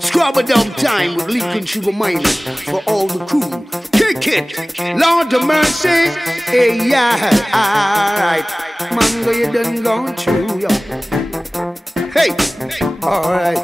Scrubadub time with Lincoln Sugar Minott for all the crew. Kick it, Lord of mercy. Hey, yeah, alright. Mungo, you done gone through, yo. Hey, alright.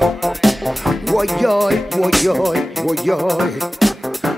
Woyoy, woyoy, woyoy.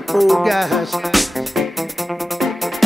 Oh, gosh.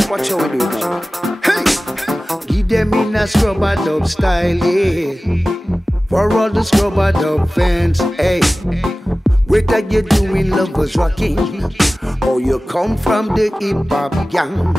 What shall we do now? Them in a scrubadub style, yeah. For all the scrubadub fans, hey. Whether you're doing lovers rocking or you come from the hip hop gang.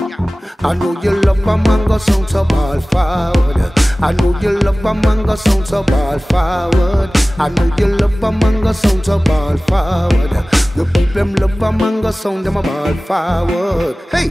I know you love a Mungo sound so ball forward. I know you love a Mungo sound so ball forward. I know you love a Mungo sound so ball forward. The people love a Mungo sound them a ball forward. Hey,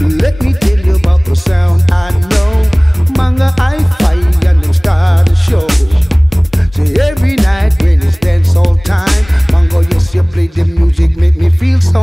let me tell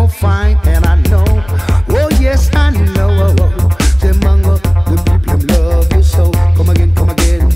fine, and I know, oh yes, I know. Oh, oh, oh. Say Mungo, the people love you so. Come again, come again,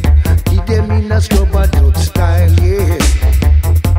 keep them in a scrubadub style, yeah.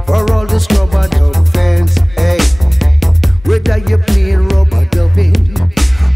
For all the scrubadub fans, hey, whether you're playing rubber dubbing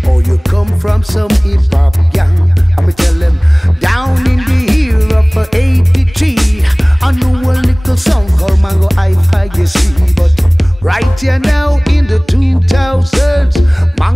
or you come from some hip hop gang, I'ma tell them down in the year of 83, I knew a little song called Mungo Hi-Fi, you see, but right here now the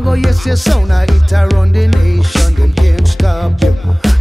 2000s, Mungo, yes, your sound, I hit around the nation, them can't stop you.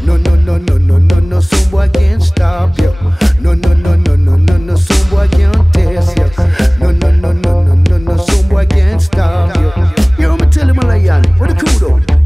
No, no, no, no, no, no, no, some boy can't stop you. No, no, no, no, no, no, no, some boy can't test you. No, no, no, no, no, no, no, some boy can't stop you. You me tell him a lion, what cool though?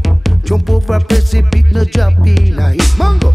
Jump over, it, beat the drop in a hit. Mungo.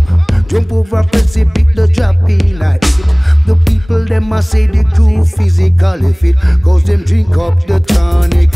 Jump over, it, beat the drop in a hit. The people them a say the crew physically fit, cause them drink up the tonic.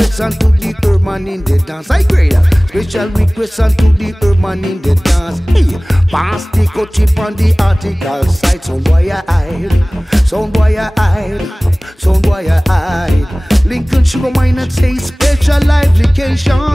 Requests unto the urban in the dance. I grade special requests unto the urban in the dance. Hey, pass the chip on the article side. Some boy I hide, some boy I hide, some boy I hide. Lincoln Sugar Minott say special application